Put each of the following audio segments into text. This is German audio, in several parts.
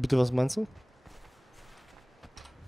Bitte, was meinst du?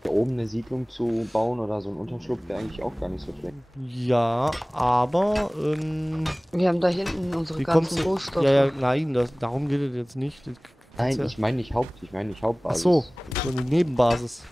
Da oben eine Siedlung zu bauen oder so ein Unterschlupf wäre eigentlich auch gar nicht so schlecht. Ja, aber, ähm, Wir haben da hinten unsere ganzen du? Rohstoffe. Ja, ja, nein, das, darum geht es jetzt nicht. Das Nein, ja- ich meine nicht Haupt, ich meine nicht Ach Hauptbasis. so, so eine Nebenbasis.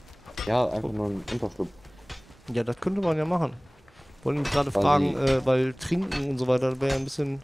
Ja, einfach nur ein Unterschlupf. Ja, das könnte man ja machen. Wollte mich gerade fragen, äh, weil trinken und so weiter wäre ja ein bisschen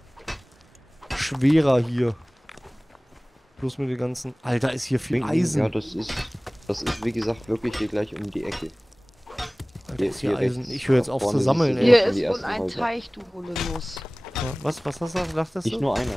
schwerer hier. Plus mit den ganzen. Alter, ist hier viel Eisen. Ja, das ist, das ist wie gesagt wirklich hier gleich um die Ecke. Alter, hier- ist hier hier Eisen. rechts Ich höre jetzt auf zu sammeln, ey. Hier ist wohl ein Häuser. Teich, du Hullenuss. Ja, Was, was hast du, dachtest Nicht du? nur einer.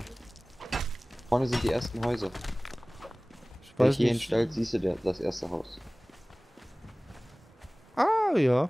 Vorne sind die ersten Häuser. ich Wenn weiß ich hier hinstellt, siehst du der, das erste Haus. Ah, ja.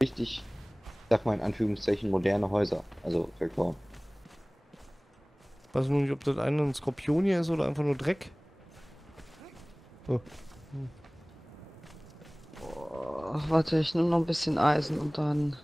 Richtig, ich sag mal in Anführungszeichen, moderne Häuser. Also Faktoren. Weiß nur nicht, ob das eine ein Skorpion hier ist oder einfach nur Dreck. Oh, warte, ich nehme noch ein bisschen Eisen und dann...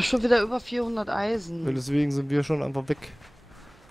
Schon wieder über 400 Weil Eisen. deswegen sind wir schon einfach weg.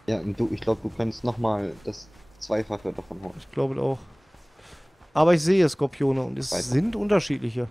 Ja, und du, ich glaube, du kannst nochmal das Zweifache davon holen. Ich glaube auch. Aber ich sehe Skorpione und es Weiter. sind unterschiedliche.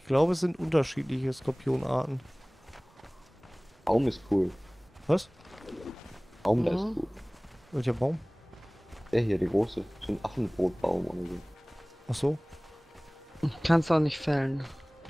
Ich glaube, es sind unterschiedliche Skorpionarten. Baum ist cool. Was? Baum, da ist cool. Welcher Baum? Der hier, der große. So ein Affenbrotbaum oder so. Ach so. Kannst auch nicht fällen.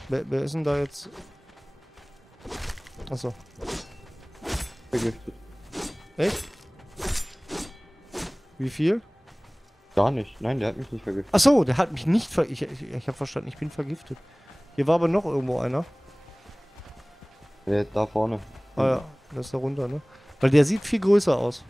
Wer, wer ist denn da jetzt? Ach so. Vergiftet. Echt? Wie viel? Gar nicht. Nein, der hat mich nicht vergiftet. Ach so, der hat mich nicht ver... Ich, ich, ich habe verstanden, ich bin vergiftet. Hier war aber noch irgendwo einer. Der da vorne. Ah ja, der ist da runter, ne? Weil der sieht viel größer aus.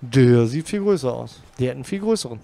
Der sieht viel größer aus. Der hat einen viel größeren.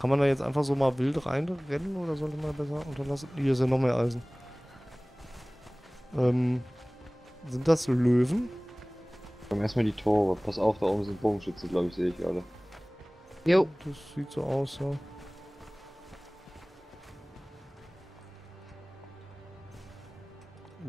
Kann man da jetzt einfach so mal wild reinrennen oder sollte man besser unterlassen? Hier ist ja noch mehr Eisen. Ähm, sind das Löwen? Komm erstmal die Tore. Pass auf, da oben sind Bogenschützen, glaube ich, sehe ich gerade. Jo, Das sieht so aus, ja.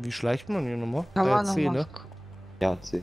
Wie schleicht man hier nochmal? kann Äh, man noch C, mal... ne? Ja, C.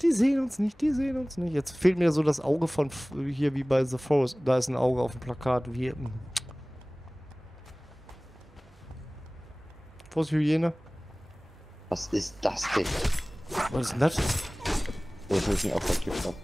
Die sehen uns nicht, die sehen uns nicht. Jetzt fehlt mir so das Auge von hier wie bei The Forest. Da ist ein Auge auf dem Plakat. Wie. Vorsicht, Hyäne. Was ist das denn? Was ist denn das? Oh, das verkiftet.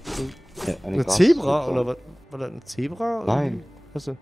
Ja, Eine Zebra oder was? War das eine Zebra? Nein. Was denn?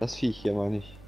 Das Viech hier meine ich.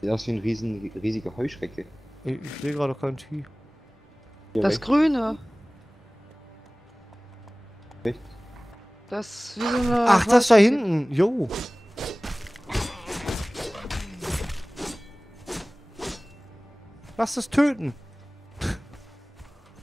Sieht aus wie ein riesen, riesige Heuschrecke. Ich, ich sehe gerade kein Vieh. Hier Das rechts, Grüne. rechts. Das ist wie so eine... Ach, das da hinten. Jo. Lass es töten.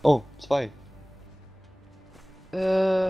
Oh, zwei. Äh,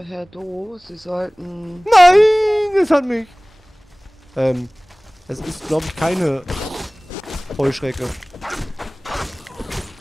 Herr Do, Sie sollten... Nein, es hat mich. Ähm, es ist, glaube ich, keine Heuschrecke.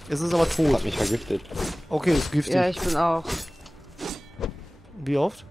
Es ist aber Hat tot. mich vergiftet. Okay, es ist giftig. Ja, ich bin auch. Wie oft?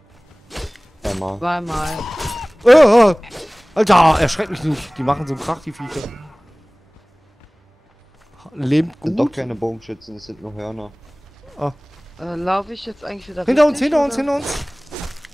Einmal. Zweimal. Ah, Alter, erschreckt mich nicht. Die machen so einen Krach, die Viecher. Lebt Das sind doch gut. keine Bogenschützen, es sind nur Hörner. Äh, laufe ich jetzt eigentlich wieder Hinter uns, richtig, hinter uns, oder? hinter uns.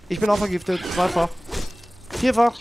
Ich bin auch vergiftet. Zweifach. Vierfach.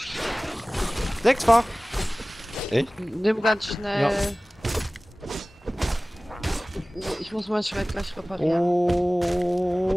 Sechsfach. Echt? Nimm ganz schnell. Ja. Oh, ich muss mein Schwert gleich reparieren. Oh.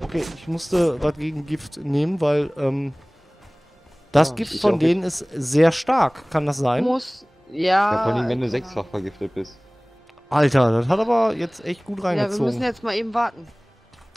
Okay, ich musste was gegen Gift nehmen, weil ähm, das Ah, Gift von denen ist sehr stark. Kann das sein? Muss. Ja. Ja, vor allem, wenn du sechsfach vergiftet bist. Alter, das hat aber jetzt echt gut Ja, wir müssen reingezogen. jetzt mal eben warten.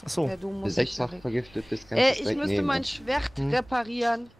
Achso, Ja, du Wenn du musst sechsfach vergiftet bist, kannst Äh, ich müsste nehmen. mein Schwert Hm. reparieren.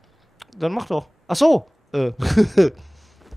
dann mach doch. Achso. Äh.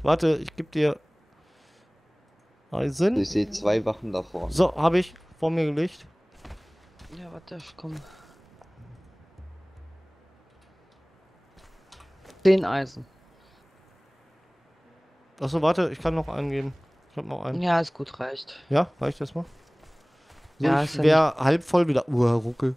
Warte, ich geb dir Eisen. Ich sehe zwei Wachen da vorne. So, habe ich vor mir gelegt. Ja, warte, komm. Zehn Eisen. Achso, warte, ich kann noch einen geben. Ich habe noch einen. Ja, ist gut, reicht. Ja, reicht das mal? So, Ja, ich ja wäre halb voll wieder. Uh, ruckel.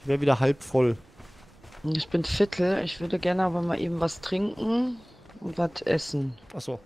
Ich wäre wieder halb voll. Ich bin Viertel. Ich würde gerne aber mal eben was trinken. und was essen. Achso.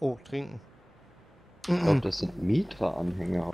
Oh, trinken. Ich glaube, das sind Mitra-Anhänger.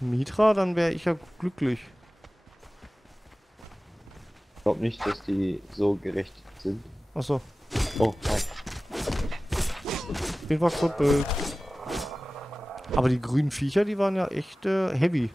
Mitra, dann wäre ich ja glücklich. Ich glaube nicht, dass die so gerecht sind. Achso. Oh, hi. Den war Bild. Aber die grünen Viecher, die waren ja echt äh, heavy.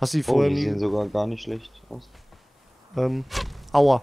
Hast du die Oh, vorher die nie... sehen sogar gar nicht schlecht aus. Ähm, aua.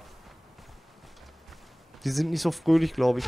Die sind nicht so fröhlich, glaube ich.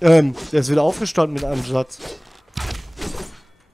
Ähm, der ist wieder aufgestanden mit einem Satz.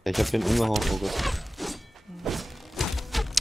Ich hab den umgehauen, oh Gott.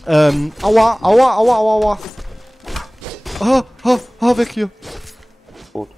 Ähm, aua, aua, aua, aua, aua. Ah, ah, ah, weg hier. Tot.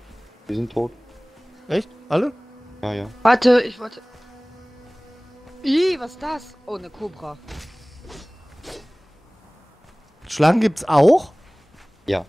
Die sind tot. Echt? Alle? Ja, ja. Warte, ich wollte. Ih, was ist das? Oh, eine Cobra. Schlangen gibt's auch? Ja.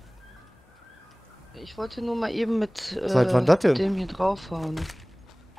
Ich wollte nur mal eben mit äh, Seit wann das denn? dem hier draufhauen.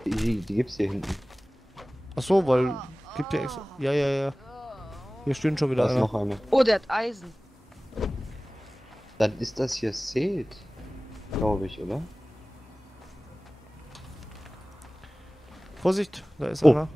Die, die gibt's hier hinten. Ach so, weil gibt ja extra. Ja, ja, ja. Hier stehen schon wieder Da ist einer. noch eine. Oh, der hat Eisen. Dann ist das hier Seth. Glaube ich, oder? Vorsicht, da ist Oh. einer.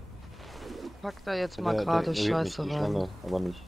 Pack da jetzt mal gerade Scheiße rein. Schlange, aber nicht.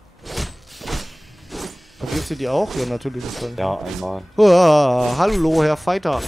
Vergisst ihr die auch? Ja, natürlich. die. Ja, einmal. Ah, hallo, Herr Fighter.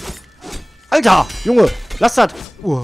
Alter, Junge, lass das. Uh.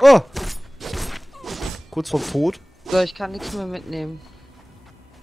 Oh. Kurz vorm Tod. So, ich kann nichts mehr mitnehmen.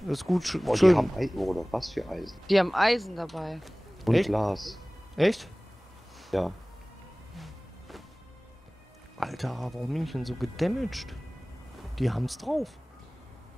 Das ist gut. sch- Oh, die schön. haben Eisen. Oder was für Eisen? Die haben Eisen dabei. Und Echt? Glas. Echt? Ja. Alter, warum bin ich denn so gedamaged? Die haben's drauf.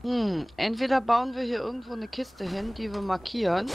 Hm, entweder bauen wir hier irgendwo eine Kiste hin, die wir markieren.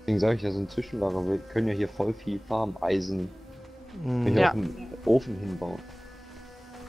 Deswegen sage ich, das sind Zwischenlager. Wir können ja hier voll viel Farm, Eisen. Hm. Können ja Ja. auch einen Ofen hinbauen.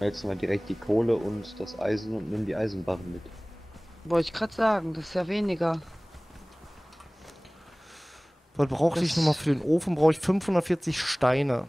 Jetzt mal direkt die Kohle und das Eisen und nimm die Eisenbarren mit. Wollte ich gerade sagen, das ist ja weniger. Was brauche ich nochmal für den Ofen? Brauche ich 540 Steine.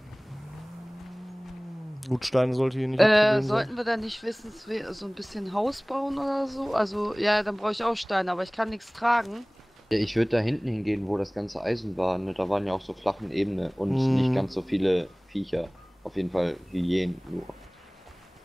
Gut, Steine sollte hier nicht Äh, Problem sein. sollten wir da nicht wissen, so ein bisschen Haus bauen oder so? Also, ja, dann brauche ich auch Steine, aber ich kann nichts tragen. Ja, ich würde da hinten hingehen, wo das ganze Eisen war. Ne? Da waren ja auch so flachen Ebene und Hm. nicht ganz so viele Viecher. Auf jeden Fall Hyänen nur.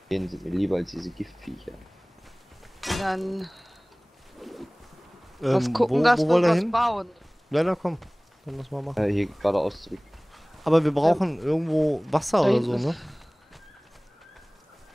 Hyänen sind mir lieber als diese Giftviecher. Dann was Ähm, gucken, wo, dass wo wir was hin? bauen. Ja, da komm. Dann lass mal machen. Äh, hier geradeaus zurück. Aber wir brauchen irgendwo Wasser Da oder so, ist- ne?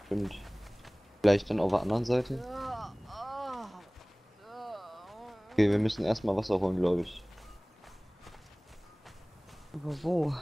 Stimmt. Vielleicht dann auf der anderen Seite? Okay, wir müssen erstmal Wasser holen, glaube ich. Aber wo?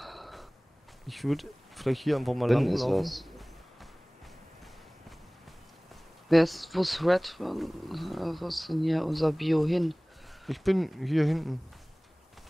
Ich würde vielleicht hier einfach mal Drin lang ist was. Wer ist, wo ist Red? Wo ist denn hier unser Bio hin? Ich bin hier hinten.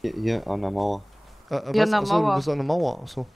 Hier, hier an der Mauer. Äh, äh, Hier was? an der Achso, du Mauer. bist an der Mauer. Achso.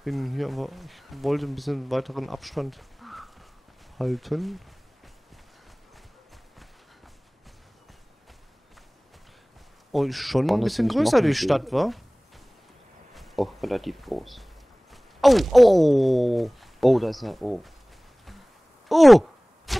Ich bin hier aber. Ich wollte ein bisschen weiteren Abstand halten. Oh, ist schon ein Vorne ist bisschen größer ein die. Stadt, wa? Auch relativ groß. Oh, oh, Oh, da ist ja. Oh. oh.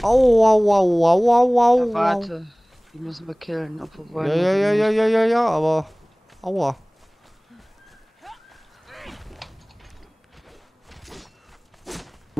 Au, au, au, au, au, au, Ja, warte. Die müssen wir killen, obwohl wollen Ja, ja, ja, ja, ja, ja, ja, aber. Aua.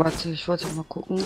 Warte, ich wollte mal gucken.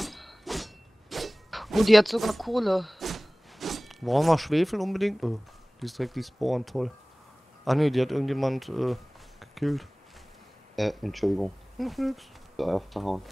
Oh, die hat sogar Kohle. Brauchen wir Schwefel unbedingt? Oh, die ist direkt die Spawn, toll. Ach nee, die hat irgendjemand äh, gekillt. Äh, Entschuldigung. Noch nix. So aufgehauen.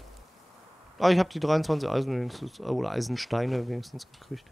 Ah, ich habe die 23 Eisen wenigstens, äh, oder Eisensteine wenigstens gekriegt.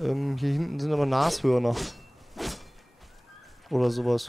Ähm, hier hinten sind aber Nashörner. Oder sowas.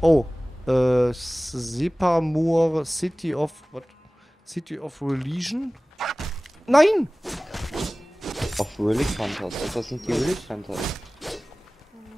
Oh, äh, Sepamur City of, what? City of Religion? Nein! Auf Relic Hunters. Also das sind die Relic Hunters.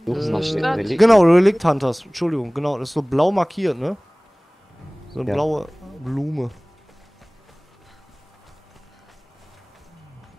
Äh, nach. Relic Genau, Relict Hunters, Entschuldigung, genau, das ist so blau markiert, ne? So eine Ja. blaue Blume.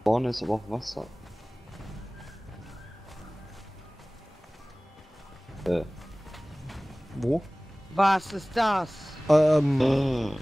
Vorne ist aber auch Wasser. Äh. Wo? Was ist das? Ähm,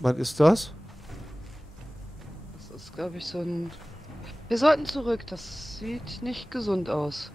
was ist das? Das glaube ich, so ein... Wir sollten zurück, das sieht nicht gesund aus.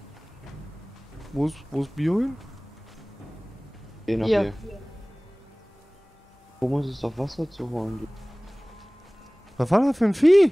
Wo ist, wo ist Bio hin? Geh nach Hier. hier. Wo muss es doch Wasser zu holen? Was war das für ein Vieh?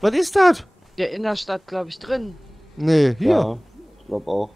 Was ist das? Der Innerstadt, glaube ich, drin. Nee, hier. Ja, ich glaube auch.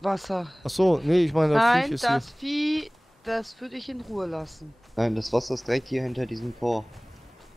Wasser. Ach so, nee, ich meine, das Nein, Viech ist das Vieh, das würde ich in Ruhe lassen. Nein, das Wasser ist direkt hier hinter diesem Tor.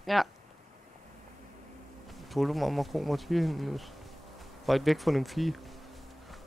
Ja, hier. Ich wollte mal, mal gucken, was hier hinten ist. Weit weg von dem Vieh.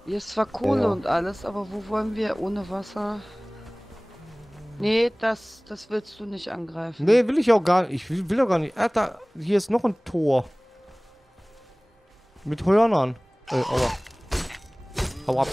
hier ist zwar Kohle Ja. und alles, aber wo wollen wir ohne Wasser? Nee, das, das willst du nicht angreifen. Nee, will ich auch gar nicht. Ich will, will auch gar nicht. Ah, da, hier ist noch ein Tor. Mit Hörnern. Äh, aua. Hau ab.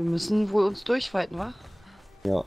Wir müssen wohl uns durchfighten, wa? Ja.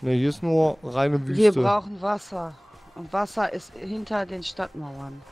Ne, hier ist nur reine Wüste. Wir brauchen Wasser. Und Wasser ist hinter den Stadtmauern.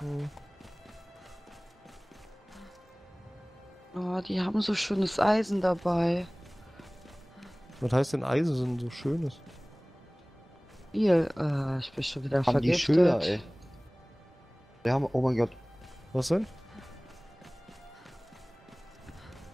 Hm. Oh, die haben so schönes Eisen dabei. Was heißt denn Eisen sind so schönes? Viel. Äh, ich bin schon wieder Haben die vergiftet. Schilder, ey. Wir haben, oh mein Gott, Was denn?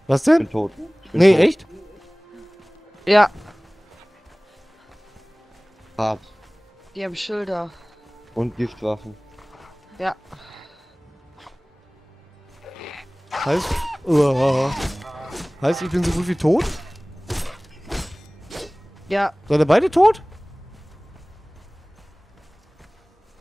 Was ich denn? bin tot. Ich bin Nee, tot. echt? Ja, Hart. die haben Schilder. Und Giftwaffen. Ja. Heißt. Uah. heißt, ich bin so gut wie tot? Ja, Seid ihr beide tot?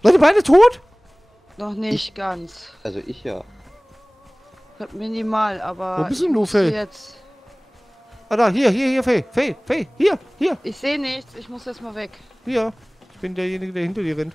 Seid ihr beide tot? noch nicht ganz. Also ich ja. Minimal, aber. Wo bist du, muss Faye? Jetzt. Ah, da, hier, hier, hier, Faye, Faye, Faye, hier, hier, Ich sehe nichts, ich muss jetzt mal weg. hier. Ich bin derjenige, der hinter dir rennt.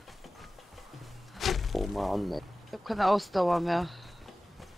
Oh Mann, ey. Ich habe keine Ausdauer mehr.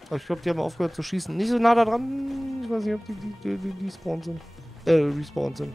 Aber ich glaube, die haben aufgehört zu schießen. Nicht so nah da dran. Ich weiß nicht, ob die, die, die, die, die spawn sind. Äh, respawn sind.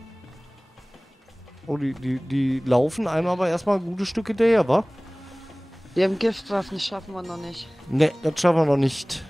Oh, die, die, die laufen einem aber erstmal ein gutes Stück hinterher, wa? Die haben Giftwaffen, schaffen wir noch nicht. Ne, das schaffen wir noch nicht.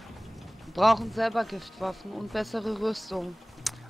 Wir brauchen selber Giftwaffen und bessere Rüstung.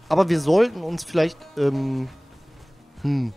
Aber wir sollten uns vielleicht, ähm, hm.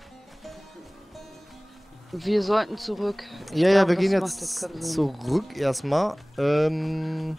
Wir sollten zurück. Ich Ja, ja, glaube, wir gehen jetzt zurück erstmal. Ähm,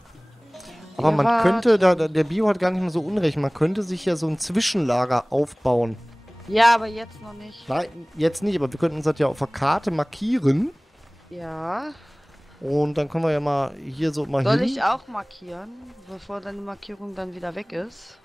aber Ja, man könnte, da, der Bio hat gar nicht mehr so unrecht, man könnte sich ja so ein Zwischenlager aufbauen. Ja, aber jetzt noch nicht. Nein, jetzt nicht, aber wir könnten uns das ja auf der Karte markieren. Ja. Und dann können wir ja mal hier so mal Soll hin. ich auch markieren, bevor deine Markierung dann wieder weg ist?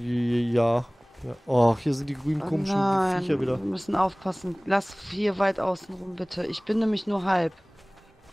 Ja. ja. Oh, hier sind die grünen Oh komischen nein, Viecher wieder. wir müssen aufpassen. Lass hier weit außen rum, bitte. Ich bin nämlich nur halb.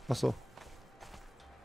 Achso.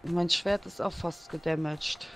Mein Schwert ist auch fast gedamaged.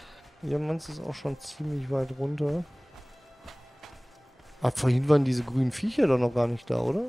Ja, meins ist auch schon ziemlich weit runter. Ah, vorhin waren diese grünen Viecher doch noch gar nicht da, oder?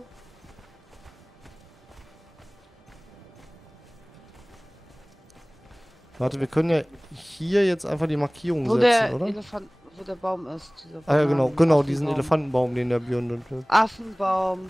Warte, wir können ja hier jetzt einfach die Markierung Wo setzen, der oder? Elefant, wo der Baum ist. dieser Ah ja, genau, genau, diesen. Elefantenbaum, den der Björn... dann- Affenbaum.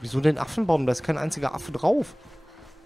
Wieso denn Affenbaum? Da ist kein einziger Affe drauf.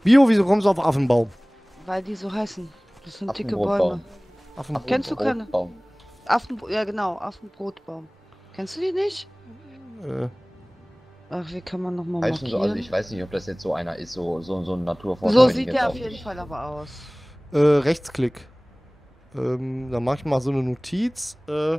Bio, wieso kommst du auf Affenbaum? Weil die so heißen. Das sind dicke. Bäume. Affenbaum. Kennst du keine? Brotbaum. Affen, ja genau, Affenbrotbaum. Kennst du die nicht? Äh, Ach, wie kann man nochmal Heißen so, also markieren? ich weiß nicht, ob das jetzt so einer ist, so, so, so ein Naturforscher. So sieht der auf jeden nicht. Fall aber aus. Äh, Rechtsklick. Ähm, dann mach ich mal so eine Notiz. Äh,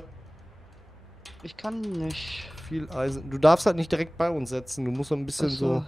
Ich kann nicht. viel Eisen. Du darfst halt nicht direkt bei uns setzen. Du musst so ein bisschen Ach so,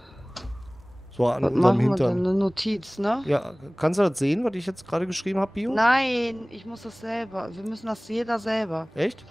so an Was unserem machen wir denn? Hintern. Eine Notiz, ne? Ja, kannst du das sehen, was ich jetzt gerade geschrieben habe, Bio? Nein, ich muss das selber. Wir müssen das jeder selber. Echt?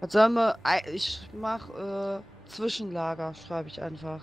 Was sollen wir? Ich mach äh, Zwischenlager, schreibe ich einfach.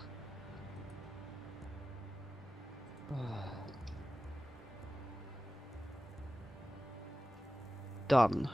Dann.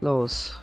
Los.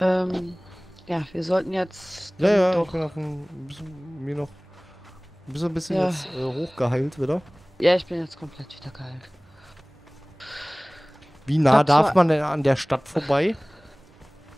Ähm, ja, wir sollten jetzt. Ja, ja, doch- ich bin auf ein bisschen, mir noch ein bisschen, ein bisschen Ja. jetzt äh, hochgeheilt wieder. Ja, ich bin jetzt komplett wieder geil. Wie nah darf zwar- man denn an der Stadt vorbei?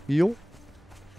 Bio?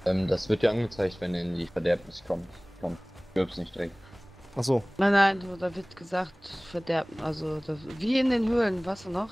Ähm, das wird dir angezeigt, wenn du in die Verderbnis kommst. Komm, stirbst nicht direkt. Achso. Nein, nein, du, da wird gesagt, verderben. Also, das, wie in den Höhlen, weißt du noch?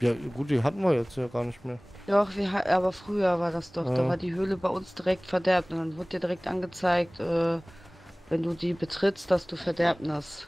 Ja, gut, die hatten wir jetzt ja gar nicht mehr. Doch, wir, aber früher war das doch. Da Ja. war die Höhle bei uns direkt verderbt und dann wurde dir direkt angezeigt, äh, wenn du die betrittst, dass du Verderbnis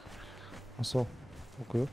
Achso. Okay. Oh,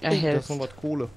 da erhältst. ist noch was Kohle.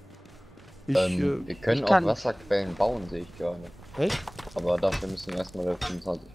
Ich, Ähm, wir können ich auch kann- Wasserquellen bauen, sehe ich gerade. äh, echt? Aber dafür müssen wir erstmal Level 25 kommen.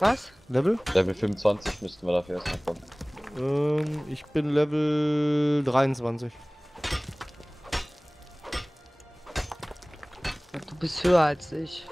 Was? Level? Level 25 müssten wir dafür erstmal kommen. Ähm, ich bin Level 23. Du bist höher als ich.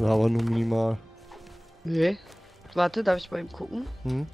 Ja, aber nur minimal. Nee. Warte, darf ich bei ihm gucken? Hm?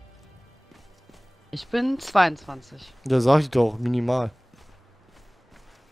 Ich bin 22. Da sag ich doch, minimal.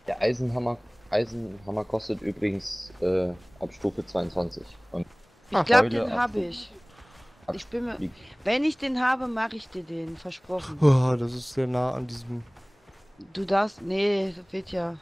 Der Eisenhammer, Eisenhammer kostet übrigens äh, ab Stufe 22. Und Ich glaube, den ab- habe ich. Ich bin mir. Wenn ich den habe, mache ich dir den. Versprochen. Oh, das ist sehr nah an diesem. Du darfst. Nee, das wird ja.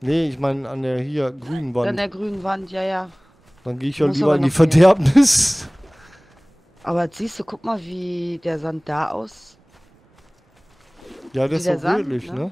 Nee, ich meine an der hier grünen An Wand. der grünen Wand, ja, ja. Dann gehe ich ja Muss lieber in die. Verderbnis. Aber jetzt siehst du, guck mal, wie der Sand da aus. Ja, Wie ist so rötlich, ne? ne?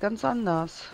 Ganz anders.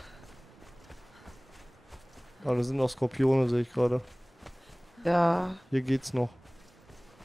Aber das sind auch Skorpione, sehe ich gerade. Ja. Hier geht's noch.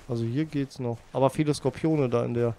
Also hier geht's noch. Aber viele Skorpione da in der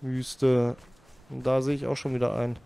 Wüste. Und da sehe ich auch schon wieder ein.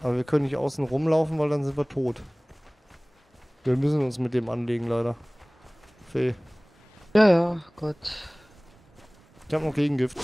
Aber wir können nicht außen rumlaufen, weil dann sind wir tot. Wir müssen uns mit dem anlegen, leider. Fee. Ja, ja, Gott. Ich habe noch Gegengift.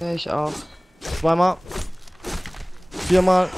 Ja, ich auch. Zweimal. Viermal.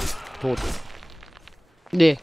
Tot. Nee.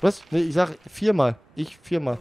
Was? Nee, ich sag viermal. Ich viermal.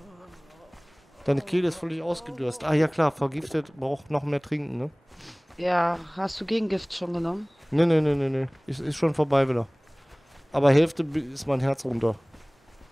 Deine Kehle ist völlig ausgedürst. Ah ja klar, vergiftet braucht noch mehr trinken, ne? Ja, hast du Gegengift schon genommen? Ne, ne, ne, ne, ne. Ist, ist schon vorbei wieder. Aber Hälfte ist mein Herz runter.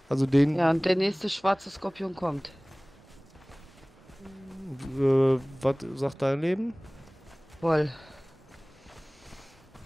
Also den, Ja, und der nächste schwarze Skorpion kommt. äh, was sagt dein Leben? Voll.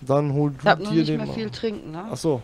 Dann hol Ich du hab noch dir nicht den mehr mal. viel trinken, ne? Ach so.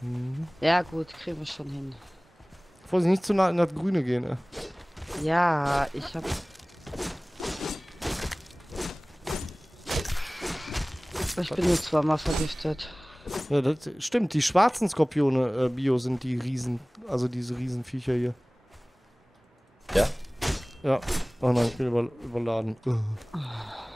Mhm. Ja, gut, kriegen wir schon hin. Vorsicht, nicht zu nah in das Grüne gehen, ey. Ja, ich hab. Ich bin nur zweimal vergiftet. Ja, das stimmt. Die schwarzen Skorpione äh, Bio sind die Riesen, also diese Riesenviecher hier. Ja? Ja. Oh nein, ich bin über, überladen. Äh.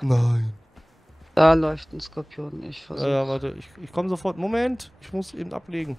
Nein. Da läuft ein Skorpion. Ich versuche. ja, warte, ich, ich komme sofort. Moment, ich muss eben ablegen.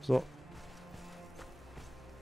So,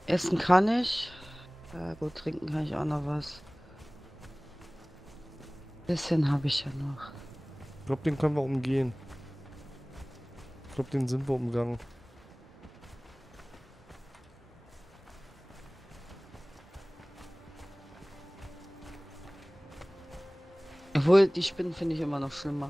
Essen kann ich. Ja, gut, trinken kann ich auch noch was. Bisschen habe ich ja noch. ich glaube, den können wir umgehen. Ich glaube, den sind wir umgangen. Obwohl, die Spinnen finde ich immer noch schlimmer.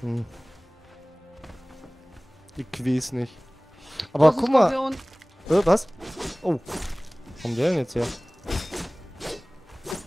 Hm. Ich weiß nicht. Aber guck mal. Äh, was? Oh. Kommt der denn jetzt her?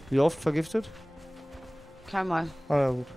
Wie oft vergiftet? Keinmal. Ah, ja, gut.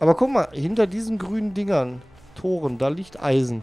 Aber guck mal, hinter diesen grünen Dingern, Toren, da liegt Eisen.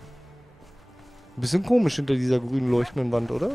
Ein bisschen komisch hinter dieser grünen leuchtenden Wand, oder?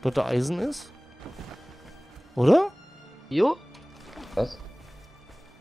Dass da Eisen ist? Oder? Jo? Was?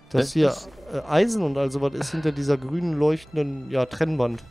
Dass Was? hier äh, Eisen und also was ist hinter dieser grünen leuchtenden, ja, Trennwand.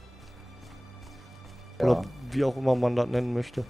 Ja. Oder wie auch immer man das nennen möchte.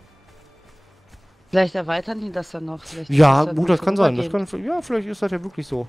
Vielleicht erweitern die das ja noch. Vielleicht Ja, das gut, das kann sein. Das kann, ja, vielleicht ist das ja wirklich so.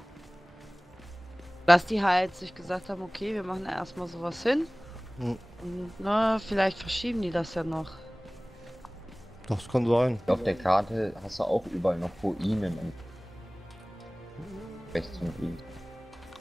Dass die halt sich gesagt haben, okay, wir machen erstmal sowas hin. Hm. Und na, vielleicht verschieben die das ja noch. Das kann sein. Auf der Karte hast du auch überall noch Ruinen und rechts und links,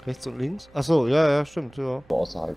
Rechts und links? Achso, ja, ja, stimmt, ja. so außerhalb.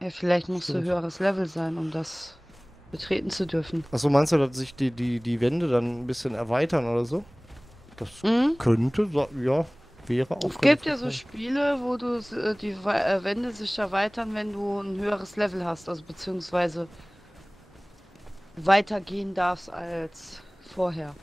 Ja, vielleicht muss du Stimmt. höheres Level sein, um das betreten zu dürfen. Achso, meinst du, dass sich die, die, die Wände dann ein bisschen erweitern oder so? Das Mhm. könnte, ja, wäre auch. Es gibt ja so. Spiele, wo du äh, die äh, Wände sich erweitern, wenn du ein höheres Level hast, also beziehungsweise weitergehen darfst als vorher.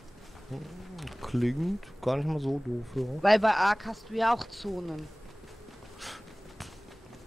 Klingt gar nicht mal so doof, ja. Weil bei Ark hast du ja auch Zonen.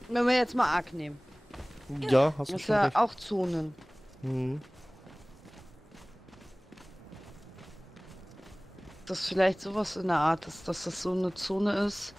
Wenn wir jetzt mal Ark nehmen, Ja, hast du schon ja recht. auch Zonen. Hm. Das vielleicht sowas in der Art ist, dass das so eine Zone ist.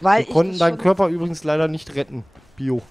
Weil Wir ich konnten deinen Körper übrigens leider nicht retten. Bio.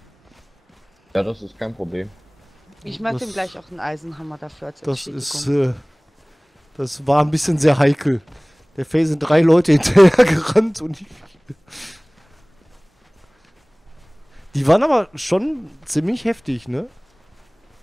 Ja, das ist kein Problem. Ich mache ihm gleich auch einen Eisenhammer dafür als Das ist, äh, das war ein bisschen sehr heikel. Der Faye sind drei Leute hinterher gerannt und die, die waren aber schon ziemlich heftig, ne?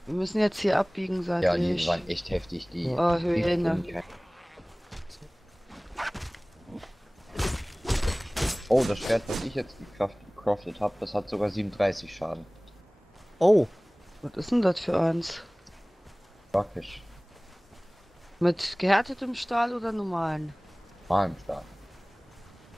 Wir müssen jetzt hier abbiegen, seit Ja, die ich. waren echt heftig, die. Oh, können kein- Oh, das Schwert, was ich jetzt gecraft- gecraftet habe, das hat sogar 37 Schaden. Oh, Was ist denn das für eins? Praktisch. Mit gehärtetem Stahl oder normalen? Normalem Stahl.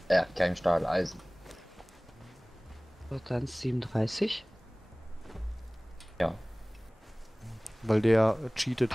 Äh, kein Stahl, Eisen. So, dann 37. Ja. weil der cheatet.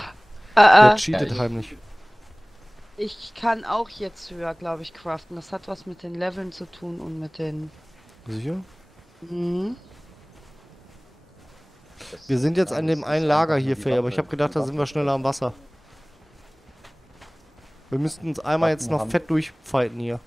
Ah, Der ah, cheatet Ja, ich- heimlich. ich kann auch jetzt höher, glaube ich, craften. Das hat was mit den Leveln zu tun und mit den. Sicher? Mhm. Wir sind jetzt an dem einen Lager einfach hier, Faye, aber ich habe gedacht, da sind wir schneller am Wasser. Wir müssten uns einmal jetzt noch fett durchfighten hier.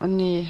Oh nee.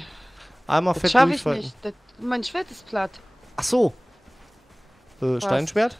Einmal Das fett schaffe ich durchfighten. nicht. Das, mein Schwert ist platt. Ach so. Äh, Steinschwert?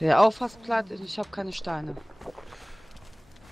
Ja, auch fast platt. und Ich habe keine Steine.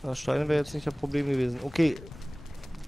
Na, Steine wäre jetzt nicht das Problem gewesen. Okay.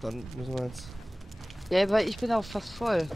Dann müssen wir jetzt. Ja, aber ich bin auch fast voll.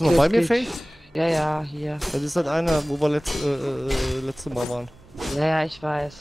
Okay, noch bei mir. Faye? Ja, ja, hier. Das ist halt einer, wo wir letzt, äh, äh, letzte Mal waren. Ja, ja, ich weiß.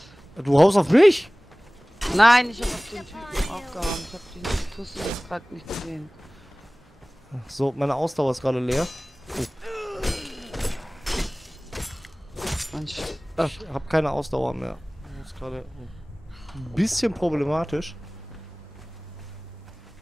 Du haust auf mich? Nein, ich habe auf den Typen aufgehauen. Ich habe den Tussi jetzt gerade nicht gesehen. So, meine Ausdauer ist gerade leer. Mensch. Ich habe keine Ausdauer mehr. Das ist gerade ein bisschen problematisch.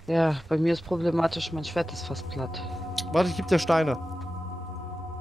Ja, bei mir ist problematisch, mein Schwert ist fast platt. Warte, ich geb dir Steine.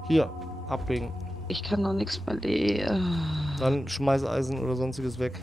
Hier, ablegen. Ich kann noch nichts mehr legen. Dann schmeiß Eisen oder sonstiges weg.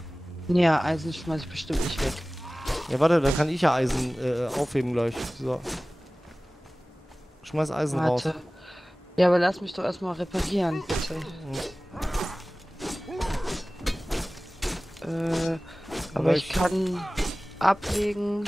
Ja, Eisen schmeiß ich bestimmt nicht weg. Ja, warte, dann kann ich ja Eisen äh, aufheben gleich. So. Schmeiß Eisen raus. Warte. Ja, aber lass mich doch erstmal reparieren, bitte. Äh, aber ich ich- kann ablegen.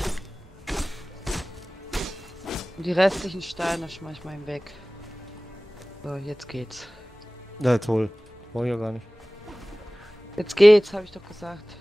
Und die restlichen Steine schmeiß ich mal ihm weg. So, jetzt geht's. Ja, toll. Brauch ich ja gar nicht. Jetzt geht's, habe ich doch gesagt.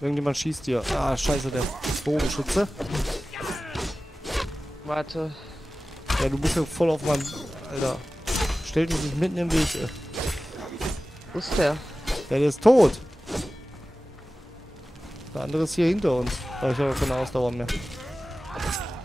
Irgendjemand schießt hier. Ah, scheiße, der Bogenschütze. Warte. Ja, du bist ja voll auf meinem... Alter. Stell dich nicht mitten im Weg. ey. Wo ist der? Ja, der ist tot. Der andere ist hier hinter uns. Aber ich habe keine Ausdauer mehr.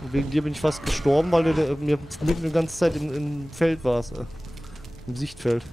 Und wegen dir bin ich fast gestorben, weil du da- mir mitten die ganze Zeit im, im Feld warst. Äh, Im Sichtfeld.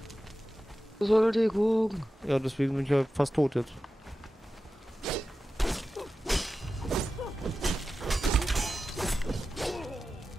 Entschuldigung. Ja, deswegen bin ich ja fast tot jetzt.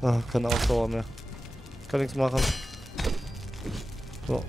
Ah, keine Ausdauer mehr. Kann nichts machen. So.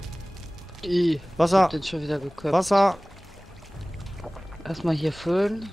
I. Ich Wasser! hab den schon wieder geköpft. Wasser! Erstmal hier füllen.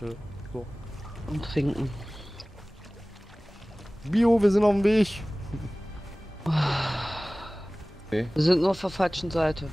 Ja, so. Und trinken. Bio, wir sind auf dem Weg. Wir sind nur auf der falschen Seite.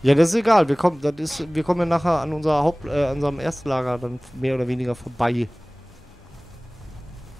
Ja, das ist egal. Wir kommen, das ist, wir kommen ja nachher an unser Haupt, äh, an unserem Erstlager dann mehr oder weniger vorbei. Ich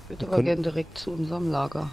würde Wir aber gerne direkt zu unserem Lager.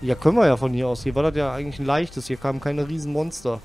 Ja, können wir ja von hier aus. Hier war das ja eigentlich ein leichtes. Hier kamen keine riesen Monster.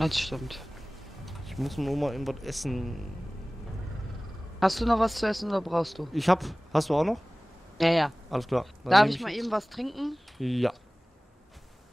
Das stimmt. Ich muss nur mal irgendwas essen. Hast du noch was zu essen oder brauchst du? Ich hab. Hast du auch noch? Ja, ja. Alles klar. Dann Darf nehm ich mal eben was trinken? Ja.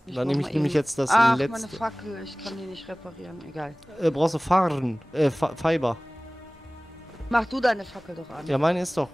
Ich Dann nehme ich nämlich eben- jetzt das Ach, meine letzte. Fackel. Ich kann die nicht reparieren. Egal. Äh, brauchst du Fahren? Äh, Fiber. Mach du deine Fackel doch an. Ja, meine ist doch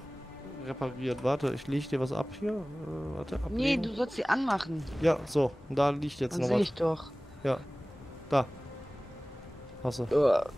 repariert. Warte, ich leg dir was ab hier. Äh, warte, nee, ablegen. du sollst sie anmachen. Ja, so. Da liegt jetzt Dann noch was. ich doch. Da. Hast du. Uah.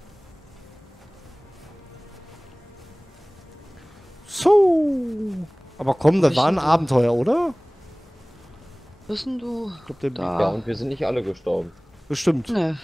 So. Aber komm, das war ein Abenteuer, oder? Wissen du? Ich glaub, Da. Ja, und wir sind nicht alle gestorben. Bestimmt. Ne.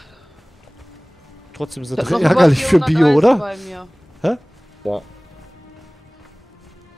Trotzdem noch über ärgerlich für 400 Bio, oder? Bei mir. Hä? Ja.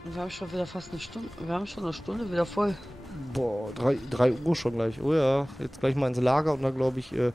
Wir haben schon wieder fast eine Stunde. Wir haben schon eine Stunde wieder voll. Boah, 3 Uhr schon gleich. Oh ja, jetzt gleich mal ins Lager und dann glaube ich, äh,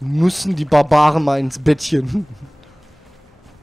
müssen die Barbaren mal ins Bettchen.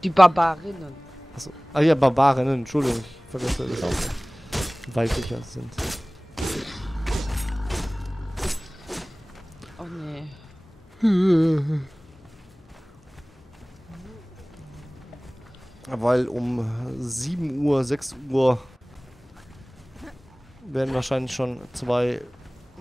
Die Barbarinnen. Achso. Ah ja, Barbarinnen, Entschuldigung, ich vergesse, dass sie weiblicher sind. Oh nee. Weil um 7 Uhr, 6 Uhr werden wahrscheinlich schon zwei,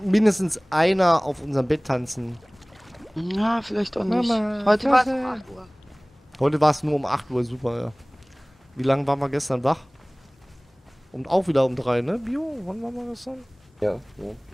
mindestens einer auf unserem Bett tanzen. Ja, vielleicht auch nicht. Mama, Heute war es um 8 Uhr. Heute war es nur um 8 Uhr, super, ja. Wie lange waren wir gestern wach? Und auch wieder um 3, ne? Bio? Wann waren wir gestern? Ja, ja.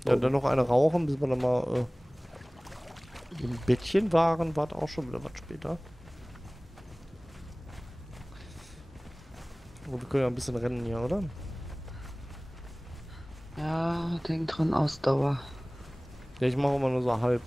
Ja, dann noch eine rauchen, bis wir dann mal äh, im Bettchen waren, war auch schon wieder was später. Aber wir können ja ein bisschen rennen hier, oder? Ja, denk dran, Ausdauer. Ja, ich mache immer nur so halb.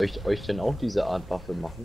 Soll ich euch denn auch diese Art Waffe machen?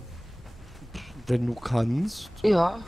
Wenn du kannst, Ja.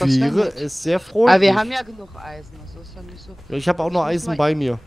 Wäre es sehr freundlich. Aber wir haben ja genug Eisen, das ist ja nicht so. Ja, ich habe auch noch Eisen bei mir.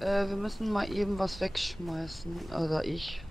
Äh, wir müssen mal eben was wegschmeißen. Oder ich.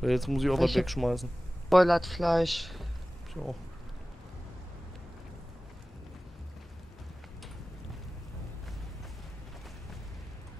Ja, Jetzt muss ich auch was Welche? wegschmeißen. Boilert Fleisch. Ich auch.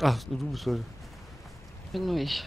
Ach, du bist halt. Bin nur ich.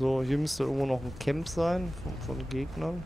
So, hier müsste irgendwo noch ein Camp sein von, von Gegnern.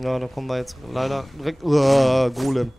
Ja, da kommen wir jetzt leider direkt. Uah, Golem.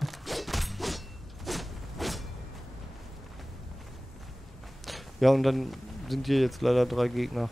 Ja, und dann sind hier jetzt leider drei Gegner.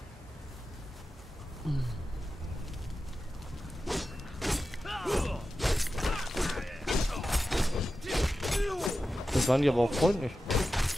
Das waren die aber auch freundlich.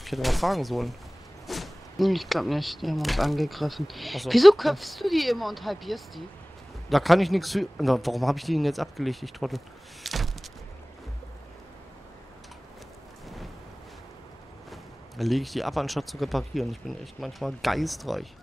Ich hätte mal fragen sollen. Hm, Ich glaube nicht, die haben uns angegriffen. Achso. Wieso köpfst du die immer und halbierst die? Da kann ich nichts warum habe ich die denn jetzt abgelegt, ich Trottel? Da lege ich die ab, anstatt zu reparieren. Ich bin echt manchmal geistreich.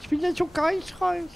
Ich bin ja so geistreich.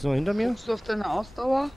Ist noch hinter mir? Guckst du auf deine Ausdauer?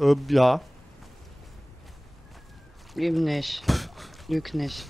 Ähm, ja. Eben nicht. Lüg nicht.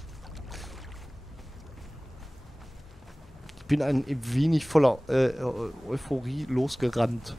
Ich bin ein wenig voller äh, Eu- Euphorie losgerannt.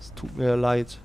Es tut mir leid.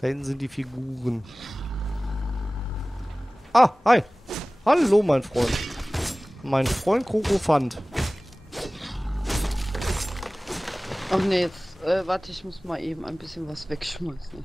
Da hinten sind die Figuren. Ah, hi. Hallo, mein Freund. Mein Freund Krokofant. Ach nee, jetzt, äh, warte, ich muss mal eben ein bisschen was wegschmeißen.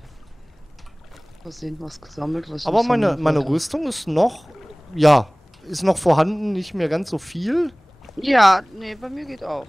Versehen was gesammelt, was ich Aber meine, meine. Rüstung ist noch... Ja, ist noch vorhanden. Nicht mehr ganz so viel. Ja, nee, bei mir geht auch.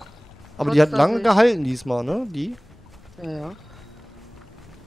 Aber Trotz, die hat lange ich- gehalten diesmal, ne? Die. Ja, ja.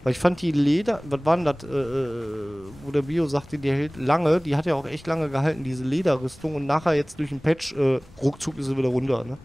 Weil ich fand die Leder, was war denn das, äh, äh, wo der Bio sagte, die hält lange, die hat ja auch echt lange gehalten, diese Lederrüstung und nachher jetzt durch den Patch, äh, ruckzuck ist sie wieder runter, ne?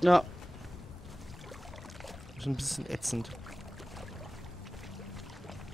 Ja, Ist ein bisschen ätzend.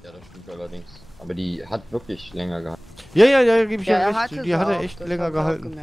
Ja, das stimmt allerdings. Aber die hat wirklich länger gehalten. Ja, ja, ja, gebe ich ja, ja, er recht, hatte die hatte auch, echt das länger gehalten.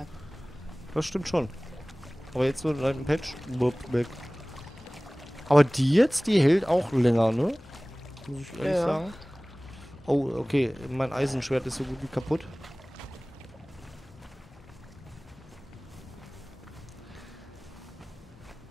Das stimmt schon. Aber jetzt so dem Patch, bupp, weg. Aber die jetzt, die hält auch länger, ne? Muss ich ehrlich Ja. sagen. Oh, okay, mein Eisenschwert ist so gut wie kaputt.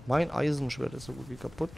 Mein Eisenschwert ist so gut wie kaputt.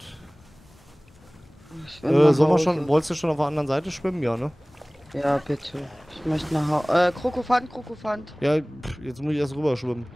Äh, sollen wir schon, wolltest du schon auf der anderen Seite schwimmen? Ja, ne? Ja, bitte. Ich möchte nach Hause. Äh, Krokofant, Krokofant. Ja, pff, jetzt muss ich erst rüber schwimmen.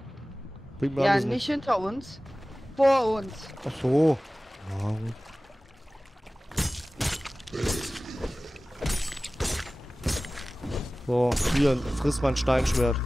Ja, nicht hinter uns. Vor uns. Ach so. Gut. So, hier, friss mein Steinschwert.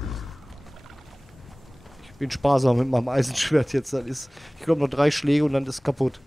Ich bin sparsam mit meinem Eisenschwert jetzt. Das ist, ich glaube, noch drei Schläge und dann ist kaputt.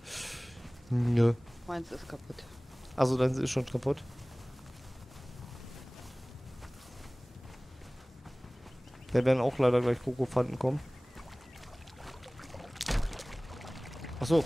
Ja. Meins ist kaputt. Also, dann ist es schon kaputt. Da werden auch leider gleich Krokofanten kommen. Achso.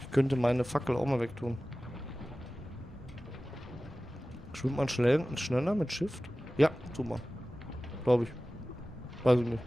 Ich könnte meine Fackel auch mal wegtun. Schwimmt man schnell, schneller mit Shift? Ja, mal. Glaube ich. Weiß ich nicht.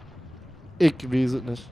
Ich weiß es nicht.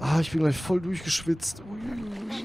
Ah, ich bin gleich voll durchgeschwitzt. Uiuiui.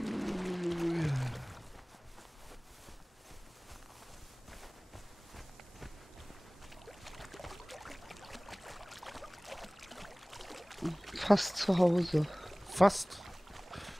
Fast zu Hause. Fast.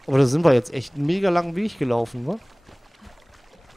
Aber da sind wir jetzt echt einen mega langen Weg gelaufen, ne?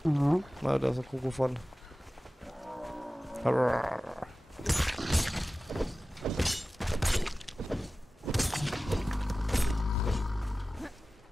Ja. Na, da ist der Kokofan.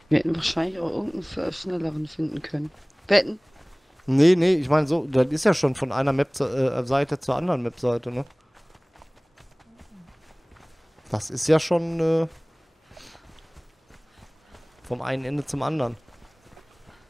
Wir hätten wahrscheinlich auch irgendeinen schnelleren finden können. Wetten? Nee, nee, ich meine so, das ist ja schon von einer Map-Seite zur anderen Map-Seite, ne? Das ist ja schon äh, vom einen Ende zum anderen.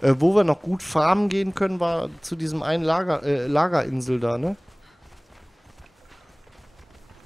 Äh, wo wir noch gut farmen gehen können, war zu diesem einen Lager, äh, Lagerinsel da, ne?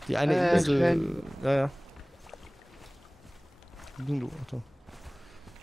Die eine Äh, Insel. Ja, ja. Du, Alter?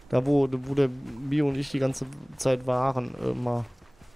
Da, wo, wo der Bio und ich die ganze Zeit waren, äh, mal.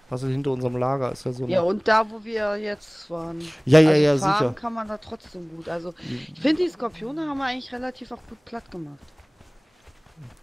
Also hinter unserem Lager ist ja so. Ja, eine- und da, wo wir jetzt waren. ja, ja, also ja, fahren sicher. kann man da trotzdem gut. Also, ich finde, die Skorpione haben wir eigentlich relativ auch gut platt gemacht.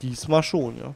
Diesmal schon, ja.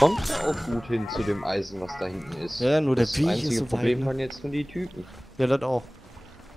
Kommt ja auch gut hin zu dem Eisen, was da hinten ist. Ja, nur der das Weg ist so weit, Problem ne? waren jetzt nur die Typen. Ja, das auch.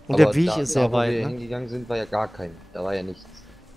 Und Aber der Weg da, ist da, sehr wo wir weit, ne? hingegangen sind, war ja gar kein. Da war ja nichts.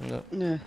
Ja. Nö.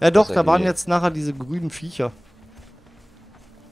Ja, doch, da waren jetzt nachher diese grünen Viecher.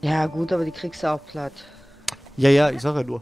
Ja, gut, aber die kriegst du auch platt. Ja, ja, ich sag ja nur.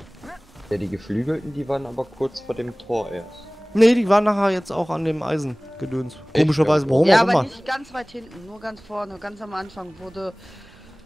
Ja, die Geflügelten, die waren aber kurz vor dem Tor erst. Nee, die waren nachher jetzt auch an dem Eisengedöns. Komischerweise, Ja. warum ja, auch aber immer. nicht ganz weit hinten, nur ganz vorne, ganz am Anfang, wo du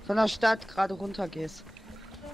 von der Stadt gerade runter gehst.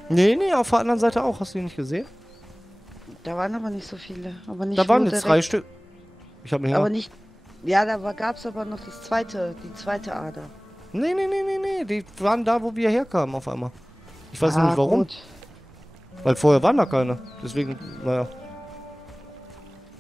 Nee, nee, auf der anderen Seite auch. Hast du die nicht gesehen? Da waren aber nicht so viele. Aber nicht Da waren jetzt direkt- drei Stück. Ich hab mir Aber ja. nicht. Ja, da gab es aber noch das zweite, die zweite Ader. Nee, nee, nee, nee, nee. Die waren da, wo wir herkamen auf einmal. Ich weiß Ah, nicht warum. gut. Weil vorher waren da keine. Deswegen, naja.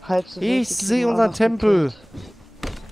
Halb so Ich wild, die seh kriegen wir unseren Tempel.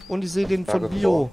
Und ich sehe den von Bio.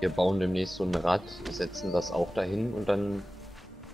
Wir bauen demnächst so ein Rad, setzen das auch dahin und dann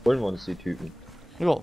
holen wir uns die Typen. Ja,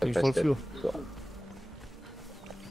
bin ich voll für. So.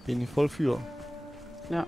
Bin ich voll für. Ja.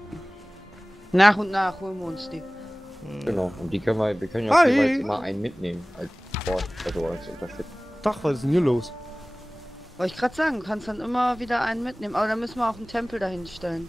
Nach und nach holen wir uns die. Genau. Und die können wir, wir können ja auch jeweils immer einen mitnehmen als Sport, also als Unterstützung. Tag, was ist denn hier los? Wollte ich gerade sagen, du kannst dann immer wieder einen mitnehmen. Aber dann müssen wir auch einen Tempel dahin stellen.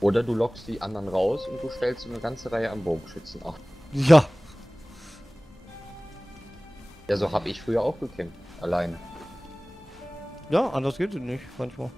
Oder du lockst die anderen raus und du stellst so eine ganze Reihe an Bogenschützen auf. Ja. Ja, so habe ich früher auch gekämpft. Alleine. Ja, anders geht es nicht, manchmal.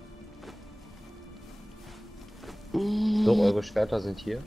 So, eure Schwerter sind hier.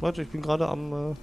Warte, ich bin gerade am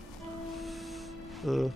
äh, äh,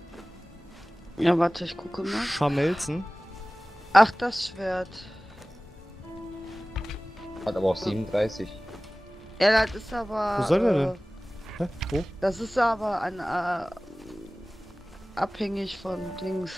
Ja, warte, ich gucke mal. Schamelzen. Ach, das Schwert. Hat aber auch 37. Ja, das ist aber. Wo soll äh, denn? Hä? Wo? Das ist aber an, äh, abhängig von Dings.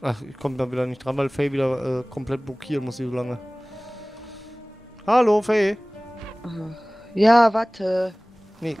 Ach, ich komme da wieder nicht dran, weil Faye wieder äh, komplett blockieren muss, die so lange. Hallo, Faye. Ja, warte. Nee,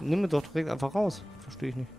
nimm mir doch direkt einfach raus. Verstehe ich nicht.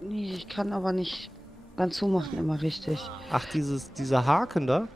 Nee, ich kann aber nicht ganz zumachen immer richtig. Ach, dieses, dieser Haken da?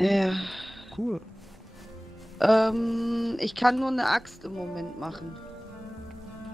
Ja. Cool. Ähm, ich kann nur eine Axt im Moment machen.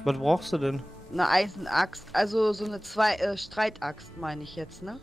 Was brauchst du denn? Eine Eisenaxt. Also so eine zwei äh, Streitaxt meine ich jetzt, ne?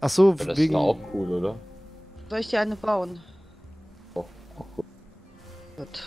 Ach so, Ja, das wegen. ist auch cool, oder? Soll ich dir eine bauen? Gut.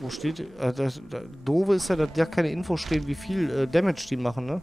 Wo steht. Äh, das, das, doofe ist ja, dass ja keine Info steht, wie viel äh, Damage die machen, ne?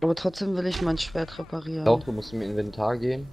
Aber trotzdem will ich mein Schwert reparieren. Auch du musst im Inventar gehen.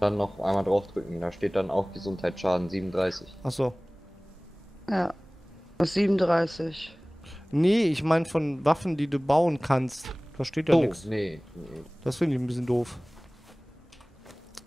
Dann noch einmal draufdrücken. Da steht dann auch Gesundheitsschaden 37. Ach so. Ja. Was 37. Nee, ich meine von Waffen, die du bauen kannst. Da steht ja Oh, nichts. nee, nee. Das finde ich ein bisschen doof.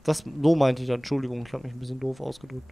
Das, so meinte ich dann. Entschuldigung, ich habe mich ein bisschen doof ausgedrückt.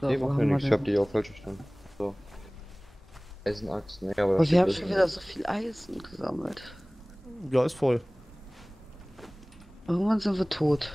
So, nee, macht ja nichts. Ich hab die auch falsch verstanden. So. Eisenaxt, nee, aber Aber steht wir haben schon wieder so viel Eisen gesammelt. Ja, ist voll. Irgendwann sind wir tot.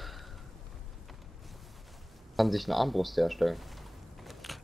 Kann sich eine Armbrust herstellen.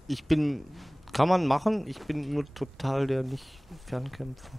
Ich bin. Kann man machen, ich bin nur total der nicht Fernkämpfer.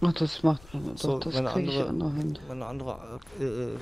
Ach, das macht man. So, Doch, das meine kriege ich andere- auch noch hin. Meine andere äh, äh,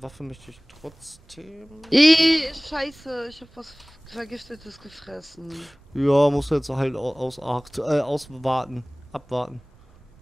Waffe möchte ich trotzdem. Ih, scheiße, ich hab was Vergiftetes gefressen. Ja, musst du jetzt halt au- aus, äh, auswarten. Abwarten.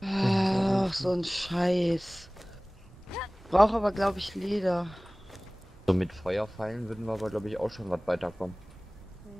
Ach, so ein Scheiß. Brauche aber, glaube ich, Leder. So mit Feuerpfeilen würden wir aber, glaube ich, auch schon was weiterkommen.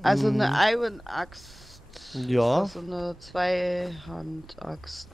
Also Hm. eine Iron Axt. Ja. So eine Zweihand-Axt.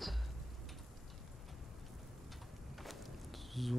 So.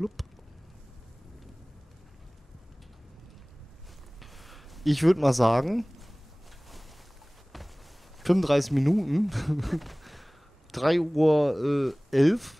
Flupp. Ich würde mal sagen. 35 Minuten. 3 Uhr äh, 11.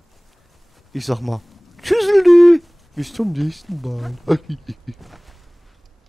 Ich sag mal. Tschüsseldi. Bis zum nächsten Mal.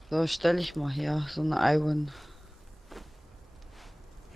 So, stelle ich mal her. So eine Iron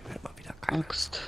Wird mal wieder geil. Axt.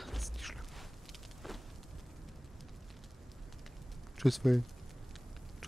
Tschüss, Faye.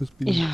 Tschüss, Bibi. Ja.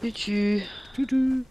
Tschüss. Tschüss. tschüss.